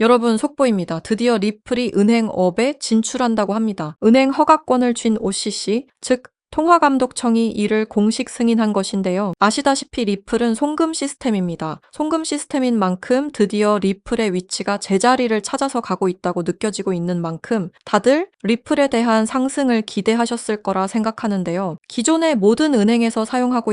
여러분 속보입니다. 드디어 리플이 은행 업에 진출한다고 합니다. 은행 허가권을 쥔 OCC, 즉 통화감독청이 이를 공식 승인한 것인데요. 아시다시피 리플은 송금 시스템입니다. 송금 시스템인 만큼 드디어 리플의 위치가 제자리를 찾아서 가고 있다고 느껴지고 있는 만큼 다들 리플에 대한 상승을 기대하셨을 거라 생각하는데요. 기존의 모든 은행에서 사용하고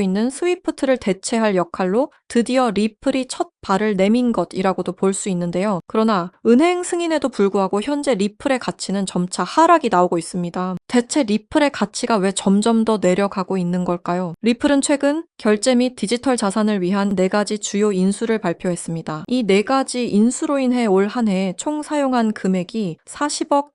있는 스위프트를 대체할 역할로 드디어 리플이 첫 발을 내민 것이라고도 볼 수 있는데요. 그러나 은행 승인에도 불구하고 현재 리플의 가치는 점차 하락이 나오고 있습니다. 대체 리플의 가치가 왜 점점 더 내려가고 있는 걸까요? 리플은 최근 결제 및 디지털 자산을 위한 네 가지 주요 인수를 발표했습니다. 이 네 가지 인수로 인해 올 한 해 총 사용한 금액이 40억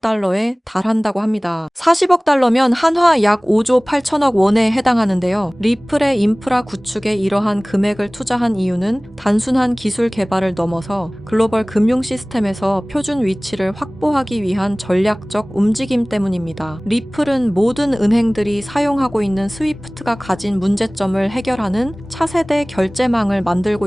달러에 달한다고 합니다. 40억 달러면 한화 약 5조 8천억 원에 해당하는데요. 리플의 인프라 구축에 이러한 금액을 투자한 이유는 단순한 기술 개발을 넘어서 글로벌 금융 시스템에서 표준 위치를 확보하기 위한 전략적 움직임 때문입니다. 리플 은 모든 은행들이 사용하고 있는 스위프트가 가진 문제점을 해결하는 차세대 결제망을 만들고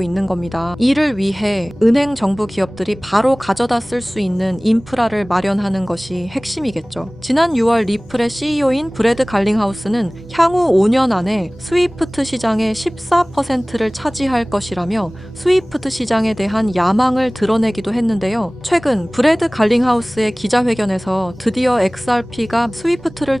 있는 겁니다. 이를 위해 은행 정부 기업들이 바로 가져다 쓸 수 있는 인프라를 마련하는 것이 핵심이겠죠. 지난 6월 리플의 CEO인 브래드 갈링하우스는 향후 5년 안에 스위프트 시장의 14%를 차지할 것이라며 스위프트 시장에 대한 야망을 드러내기도 했는데요. 최근 브래드 갈링하우스의 기자회견에서 드디어 XRP가 스위프트 를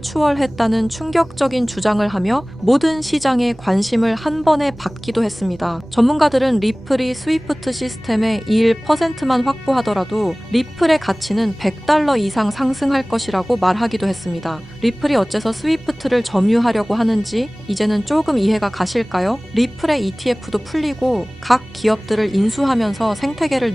추월했다는 충격적인 주장을 하며 모든 시장에 관심을 한 번에 받기도 했습니다. 전문가들은 리플이 스위프트 시스템의 1%만 확보하더라도 리플의 가치는 100달러 이상 상승할 것이라고 말하기도 했습니다. 리플이 어째서 스위프트를 점유하려고 하는지 이제는 조금 이해가 가실까요? 리플의 ETF도 풀리고 각 기업들을 인수하면서 생태계를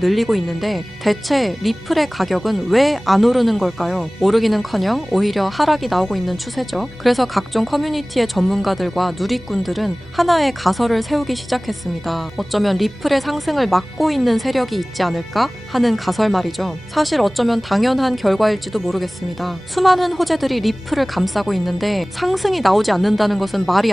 늘리고 있는데 대체 리플의 가격은 왜 안 오르는 걸까요? 오르기는커녕 오히려 하락이 나오고 있는 추세죠. 그래서 각종 커뮤니티의 전문가들과 누리꾼들은 하나의 가설을 세우기 시작했습니다. 어쩌면 리플의 상승을 막고 있는 세력이 있지 않을까 하는 가설 말이죠. 사실 어쩌면 당연한 결과일지도 모르겠습니다. 수많은 호재들이 리플을 감싸고 있는데 상승이 나오지 않는다는 것은 말이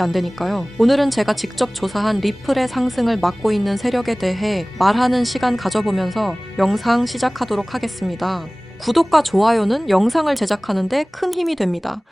안 되니까요. 오늘은 제가 직접 조사한 리플의 상승을 막고 있는 세력에 대해 말하는 시간 가져보면서 영상 시작하도록 하겠습니다. 구독과 좋아요는 영상을 제작하는데 큰 힘이 됩니다.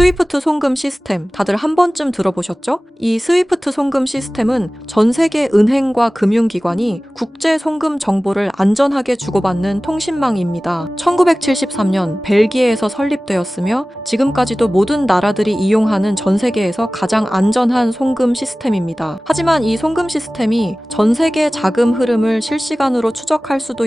스위프트 송금 시스템 다들 한 번쯤 들어보셨죠? 이 스위프트 송금 시스템은 전 세계 은행과 금융기관이 국제 송금 정보를 안전하게 주고받는 통신망입니다. 1973년 벨기에에서 설립되었으며 지금까지도 모든 나라들이 이용하는 전 세계에서 가장 안전한 송금 시스템입니다. 하지만 이 송금 시스템이 전 세계 자금 흐름을 실시간으로 추적할 수도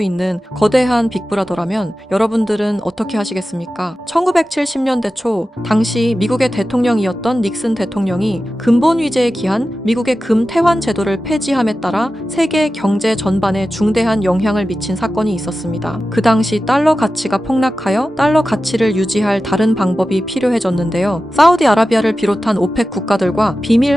있는 거대한 빅브라더라면 여러분들은 어떻게 하시겠습니까? 1970년대 초 당시 미국의 대통령이었던 닉슨 대통령이 근본 위제에 기한 미국의 금 태환 제도를 폐지함에 따라 세계 경제 전반에 중대한 영향을 미친 사건이 있었습니다. 그 당시 달러 가치가 폭락하여 달러 가치를 유지할 다른 방법이 필요해졌는데요. 사우디아라비아를 비롯한 오펙 국가들과 비밀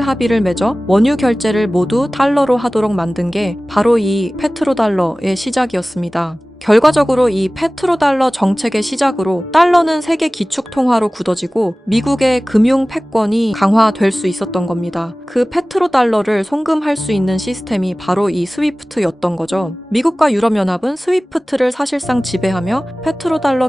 합의를 맺어 원유 결제를 모두 달러로 하도록 만든 게 바로 이 페트로달러의 시작이었습니다. 결과적으로 이 페트로달러 정책의 시작으로 달러는 세계 기축 통화로 굳어지고 미국의 금융 패권이 강화될 수 있었던 겁니다. 그 페트로달러를 송금할 수 있는 시스템이 바로 이 스위프트였던 거죠. 미국과 유럽연합은 스위프트를 사실상 지배하며 페트로달러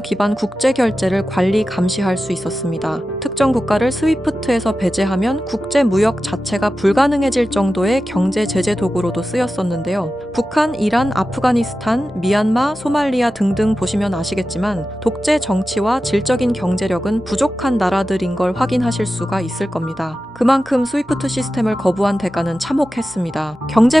기반 국제 결제를 관리 감시할 수 있었습니다. 특정 국가를 스위프트에서 배제하면 국제 무역 자체가 불가능해질 정도의 경제 제재 도구로도 쓰였었는데요. 북한, 이란, 아프가니스탄, 미얀마, 소말리아 등등 보시면 아시겠지만 독재 정치와 질적인 경제력은 부족한 나라들인 걸 확인하실 수가 있을 겁니다. 그만큼 스위프트 시스템을 거부한 대가는 참혹했습니다. 경제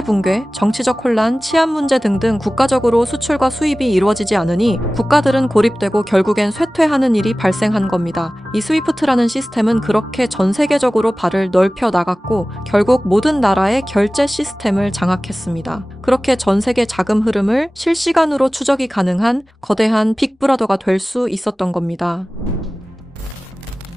붕괴, 정치적 혼란, 치안 문제 등등 국가적으로 수출과 수입이 이루어지지 않으니 국가들은 고립되고 결국엔 쇠퇴하는 일이 발생한 겁니다. 이 스위프트라는 시스템은 그렇게 전 세계적으로 발을 넓혀 나갔고 결국 모든 나라의 결제 시스템을 장악했습니다. 그렇게 전 세계 자금 흐름을 실시간으로 추적이 가능한 거대한 빅브라더가 될 수 있었던 겁니다.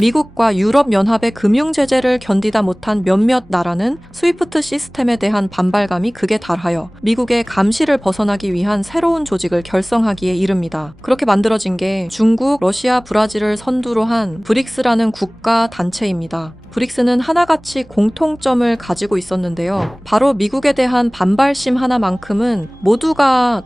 미국과 유럽연합의 금융 제재를 견디다 못한 몇몇 나라는 스위프트 시스템에 대한 반발감이 극에 달하여 미국의 감시를 벗어나기 위한 새로운 조직을 결성하기에 이릅니다. 그렇게 만들어진 게 중국, 러시아, 브라질을 선두로 한 브릭스라는 국가 단체입니다. 브릭스는 하나같이 공통점을 가지고 있었는데요. 바로 미국에 대한 반발심 하나만큼은 모두가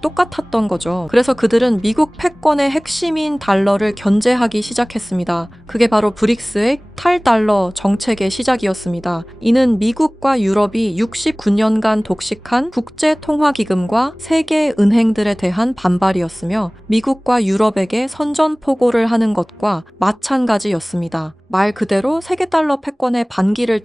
똑같았던 거죠. 그래서 그들은 미국 패권의 핵심인 달러를 견제하기 시작했습니다. 그게 바로 브릭스의 탈달러 정책의 시작이었습니다. 이는 미국과 유럽이 69년간 독식한 국제통화기금과 세계 은행들에 대한 반발이었으며 미국과 유럽에게 선전포고를 하는 것과 마찬가지였습니다. 말 그대로 세계 달러 패권에 반기를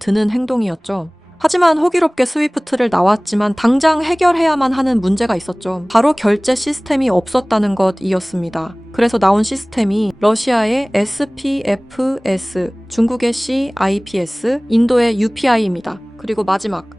드는 행동이었죠. 하지만 호기롭게 스위프트를 나왔지만 당장 해결해야만 하는 문제가 있었죠. 바로 결제 시스템이 없었다는 것이었습니다. 그래서 나온 시스템이 러시아의 SPFS, 중국의 CIPS, 인도의 UPI입니다. 그리고 마지막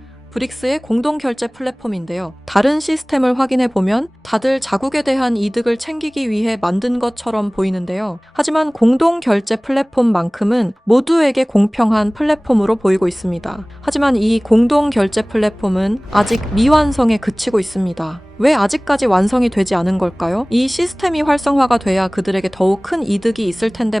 브릭스의 공동 결제 플랫폼인데요. 다른 시스템을 확인해 보면 다들 자국에 대한 이득을 챙기기 위해 만든 것처럼 보이는데요. 하지만 공동 결제 플랫폼만큼은 모두에게 공평한 플랫폼으로 보이고 있습니다. 하지만 이 공동 결제 플랫폼은 아직 미완성에 그치고 있습니다. 왜 아직까지 완성이 되지 않은 걸까요? 이 시스템이 활성화가 돼야 그들에게 더욱 큰 이득이 있을 텐데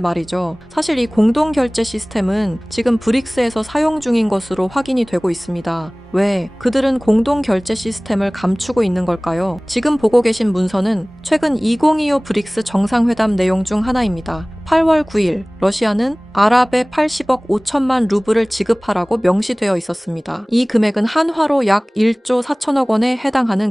말이죠. 사실 이 공동 결제 시스템은 지금 브릭스에서 사용 중인 것으로 확인이 되고 있습니다. 왜? 그들은 공동 결제 시스템을 감추고 있는 걸까요? 지금 보고 계신 문서는 최근 2025 브릭스 정상회담 내용 중 하나입니다. 8월 9일 러시아는 아랍에 80억 5천만 루블을 지급하라고 명시되어 있었습니다. 이 금액은 한화로 약 1조 4천억 원에 해당하는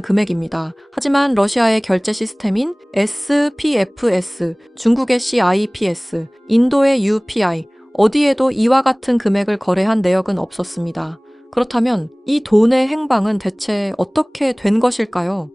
금액입니다. 하지만 러시아의 결제 시스템인 SPFS, 중국의 CIPS, 인도의 UPI, 어디에도 이와 같은 금액을 거래한 내역은 없었습니다. 그렇다면 이 돈의 행방은 대체 어떻게 된 것일까요?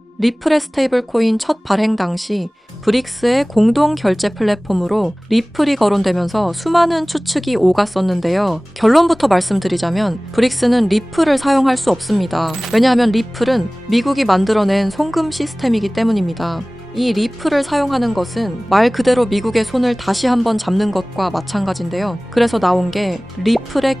리플의 스테이블 코인 첫 발행 당시 브릭스의 공동 결제 플랫폼으로 리플이 거론되면서 수많은 추측이 오갔었는데요. 결론부터 말씀드리자면 브릭스는 리플을 사용할 수 없습니다. 왜냐하면 리플은 미국이 만들어낸 송금 시스템이기 때문입니다. 이 리플을 사용하는 것은 말 그대로 미국의 손을 다시 한번 잡는 것과 마찬가지인데요. 그래서 나온 게 리플의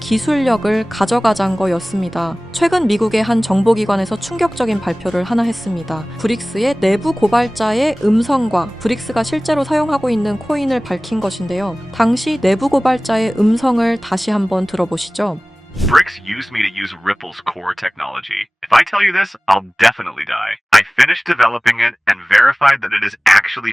기술력을 가져가자는 거였습니다. 최근 미국의 한 정보기관에서 충격적인 발표를 하나 했습니다. 브릭스의 내부 고발자의 음성과 브릭스가 실제로 사용하고 있는 코인을 밝힌 것인데요. 당시 내부 고발자의 음성을 다시 한번 들어보시죠. Bricks used me to use Ripple's core technology. If I tell you this, I'll definitely die. I finished developing it and verified that it is actually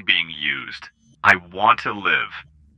being used. I want to live.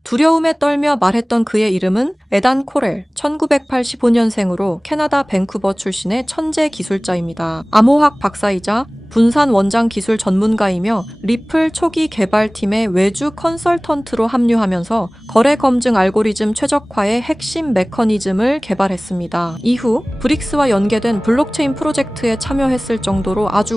두려움에 떨며 말했던 그의 이름은 에단 코렐, 1985년생으로 캐나다 밴쿠버 출신의 천재 기술자입니다. 암호학 박사이자 분산 원장 기술 전문가이며 리플 초기 개발팀의 외주 컨설턴트로 합류하면서 거래 검증 알고리즘 최적화의 핵심 메커니즘을 개발했습니다. 이후 브릭스와 연계된 블록체인 프로젝트에 참여했을 정도로 아주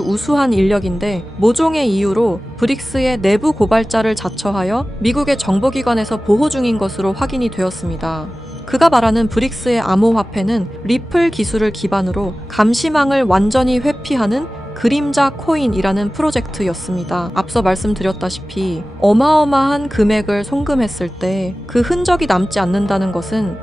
우수한 인력인데 모종의 이유로 브릭스의 내부 고발자를 자처하여 미국의 정보기관에서 보호 중인 것으로 확인이 되었습니다. 그가 말하는 브릭스의 암호화폐는 리플 기술을 기반으로 감시망을 완전히 회피하는 그림자 코인이라는 프로젝트였습니다. 앞서 말씀드렸다시피 어마어마한 금액을 송금했을 때 그 흔적이 남지 않는다는 것은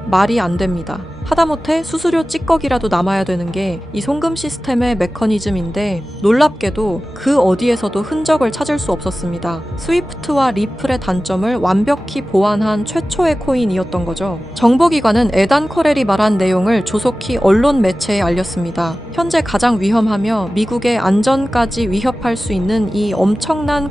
말이 안 됩니다. 하다못해 수수료 찌꺼기라도 남아야 되는 게 이 송금 시스템의 메커니즘인데 놀랍게도 그 어디에서도 흔적을 찾을 수 없었습니다. 스위프트와 리플의 단점을 완벽히 보완한 최초의 코인이었던 거죠. 정보기관은 에단 커렐이 말한 내용을 조속히 언론 매체에 알렸습니다. 현재 가장 위험하며 미국의 안전까지 위협할 수 있는 이 엄청난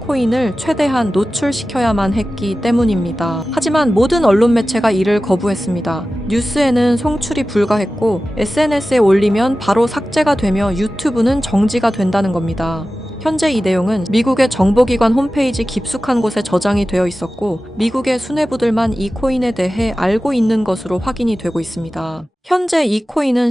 코인을 최대한 노출시켜야만 했기 때문입니다. 하지만 모든 언론 매체가 이를 거부했습니다. 뉴스에는 송 출이 불가했고 SNS에 올리면 바로 삭제가 되며 유튜브는 정지가 된다는 겁니다. 현재 이 내용은 미국의 정보기관 홈페이지 깊숙한 곳에 저장이 되어 있었고 미국의 수뇌부들만 이 코인에 대해 알고 있는 것으로 확인이 되고 있습니다. 현재 이 코인은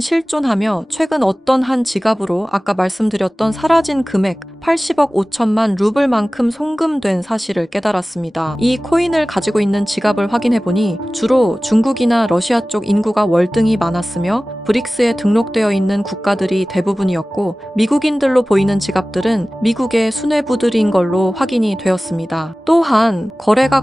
실존하며 최근 어떤 한 지갑으로 아까 말씀드렸던 사라진 금액 80억 5천만 루블만큼 송금된 사실을 깨달았습니다. 이 코인을 가지고 있는 지갑을 확인해 보니 주로 중국이나 러시아 쪽 인구가 월등히 많았으며 브릭스에 등록되어 있는 국가들이 대부분이었고 미국인들로 보이는 지갑들은 미국의 수뇌부들인 걸로 확인이 되었습니다. 또한 거래가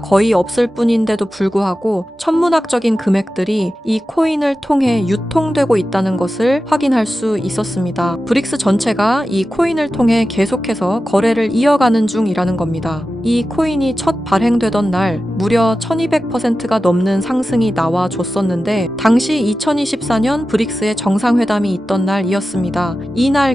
거의 없을 뿐인데도 불구하고 천문학적인 금액들이 이 코인을 통해 유통되고 있다는 것을 확인할 수 있었습니다. 브릭스 전체가 이 코인을 통해 계속해서 거래를 이어가는 중이라는 겁니다. 이 코인이 첫 발행되던 날 무려 1200%가 넘는 상승이 나와 줬었는데 당시 2024년 브릭스의 정상회담이 있던 날이었습니다. 이날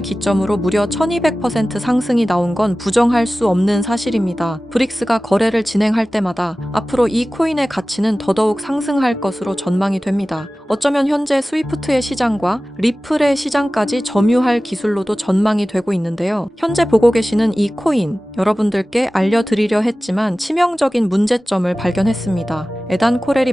기점으로 무려 1200% 상승이 나온 건 부정할 수 없는 사실입니다. 브릭스가 거래를 진행할 때마다 앞으로 이 코인의 가치는 더더욱 상승할 것으로 전망이 됩니다. 어쩌면 현재 스위프트의 시장과 리플의 시장까지 점유할 기술로도 전망이 되고 있는데요. 현재 보고 계시는 이 코인 여러분들께 알려드리려 했지만 치명적인 문제점을 발견했습니다. 에단 코렐이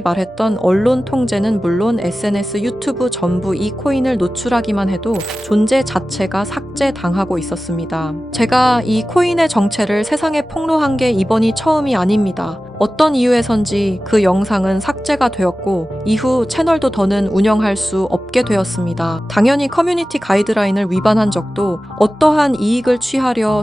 말했던 언론 통제는 물론 SNS, 유튜브 전부 이 코인을 노출하기만 해도 존재 자체가 삭제당하고 있었습니다. 제가 이 코인의 정체를 세상에 폭로한 게 이번이 처음이 아닙니다. 어떤 이유에선지 그 영상은 삭제가 되었고 이후 채널도 더는 운영할 수 없게 되었습니다. 당연히 커뮤니티 가이드라인을 위반한 적도 어떠한 이익을 취하려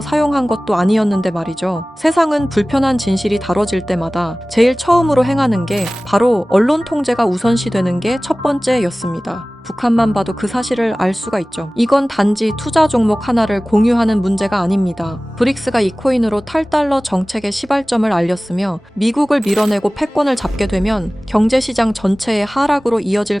사용한 것도 아니었는데 말이죠. 세상은 불편한 진실이 다뤄질 때마다 제일 처음으로 행하는 게 바로 언론 통제가 우선시되는 게 첫 번째였습니다. 북한만 봐도 그 사실을 알 수가 있죠. 이건 단지 투자 종목 하나를 공유하는 문제가 아닙니다. 브릭스가 이 코인으로 탈달러 정책의 시발점을 알렸으며 미국을 밀어내고 패권을 잡게 되면 경제시장 전체의 하락으로 이어질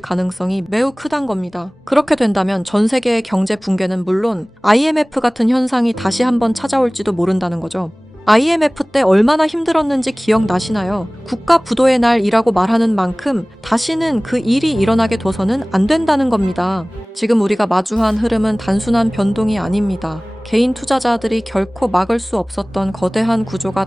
가능성이 매우 크단 겁니다. 그렇게 된다면 전 세계의 경제 붕괴는 물론 IMF 같은 현상이 다시 한번 찾아올지도 모른다는 거죠. IMF 때 얼마나 힘들었는지 기억나시나요? 국가 부도의 날이라고 말하는 만큼 다시는 그 일이 일어나게 둬서는 안 된다는 겁니다. 지금 우리가 마주한 흐름은 단순한 변동이 아닙니다. 개인 투자자들이 결코 막을 수 없었던 거대한 구조가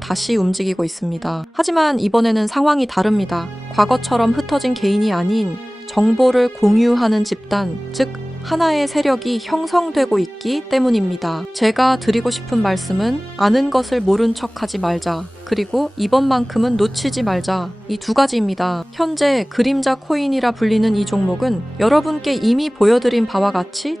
다시 움직이고 있습니다. 하지만 이번에는 상황이 다릅니다. 과거처럼 흩어진 개인이 아닌 정보를 공유하는 집단, 즉 하나의 세력이 형성되고 있기 때문입니다. 제가 드리고 싶은 말씀은 아는 것을 모른 척 하지 말자. 그리고 이번만큼은 놓치지 말자. 이 두 가지입니다. 현재 그림자 코인이라 불리는 이 종목은 여러분께 이미 보여드린 바와 같이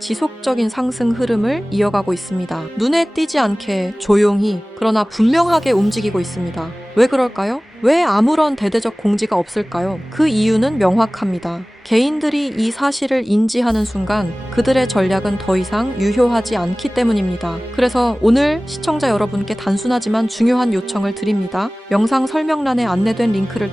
지속적인 상승 흐름을 이어가고 있습니다. 눈에 띄지 않게 조용히 그러나 분명하게 움직이고 있습니다. 왜 그럴까요? 왜 아무런 대대적 공지가 없을까요? 그 이유는 명확합니다. 개인들이 이 사실을 인지하는 순간 그들의 전략은 더 이상 유효하지 않기 때문입니다. 그래서 오늘 시청자 여러분께 단순하지만 중요한 요청을 드립니다. 영상 설명란에 안내된 링크를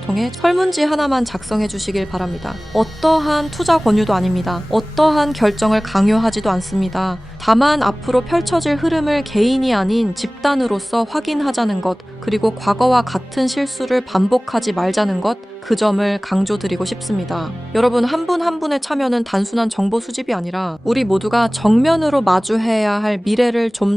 통해 설문지 하나만 작성해 주시길 바랍니다. 어떠한 투자 권유도 아닙니다. 어떠한 결정을 강요하지도 않습니다. 다만 앞으로 펼쳐질 흐름을 개인이 아닌 집단으로서 확인하자는 것, 그리고 과거와 같은 실수를 반복하지 말자는 것, 그 점을 강조드리고 싶습니다. 여러분, 한분한 분의 참여는 단순한 정보 수집이 아니라 우리 모두가 정면으로 마주해야 할 미래를 좀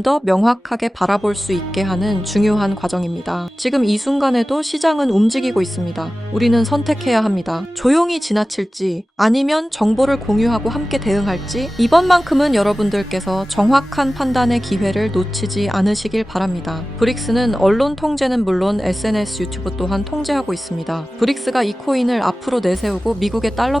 더 명확하게 바라볼 수 있게 하는 중요한 과정입니다. 지금 이 순간에도 시장은 움직이고 있습니다. 우리는 선택해야 합니다. 조용히 지나칠지 아니면 정보를 공유하고 함께 대응할지 이번만큼은 여러분들께서 정확한 판단의 기회를 놓치지 않으시길 바랍니다. 브릭스는 언론 통제는 물론 SNS 유튜브 또한 통제하고 있습니다. 브릭스가 이 코인을 앞으로 내세우고 미국의 달러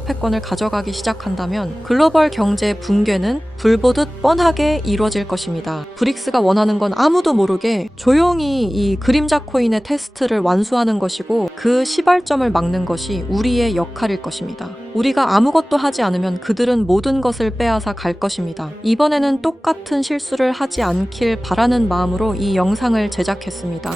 패권을 가져가기 시작한다면 글로벌 경제 붕괴는 불보듯 뻔하게 이루어질 것입니다. 브릭스가 원하는 건 아무도 모르게 조용히 이 그림자 코인의 테스트를 완수하는 것이고 그 시발점을 막는 것이 우리의 역할일 것입니다. 우리가 아무것도 하지 않으면 그들은 모든 것을 빼앗아 갈 것입니다. 이번에는 똑같은 실수를 하지 않길 바라는 마음으로 이 영상을 제작했습니다.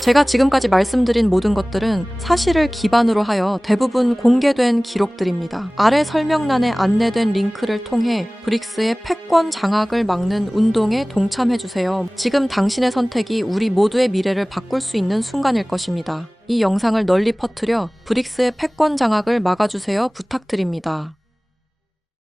제가 지금까지 말씀드린 모든 것들은 사실을 기반으로 하여 대부분 공개된 기록들입니다. 아래 설명란에 안내된 링크를 통해 브릭스의 패권 장악을 막는 운동에 동참해주세요. 지금 당신의 선택이 우리 모두의 미래를 바꿀 수 있는 순간일 것입니다. 이 영상을 널리 퍼뜨려 브릭스의 패권 장악을 막아주세요 부탁드립니다.